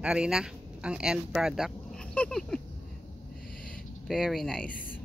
ari na ang end product. Very nice.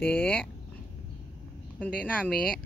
Di. Kundi nami.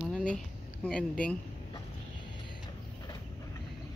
Muna ni? Ang ending.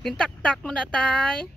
Pintaktak mo na tay.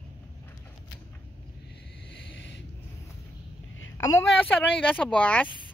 Amo mo yung saro nila sa buwas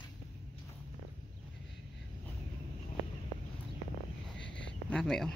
nami oh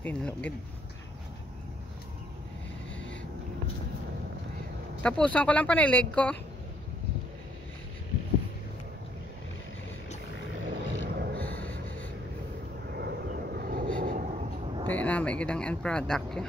pinlugid tapusan ko lang panilig ko Kaya na may gidang end product ya.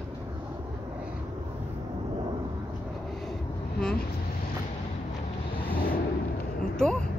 Hmm. Ito.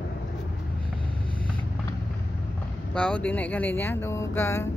Wow, di naik kali niya. Do ka.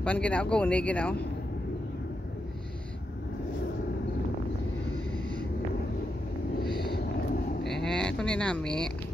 Pan kinaw ko, hindi con này kunin namin.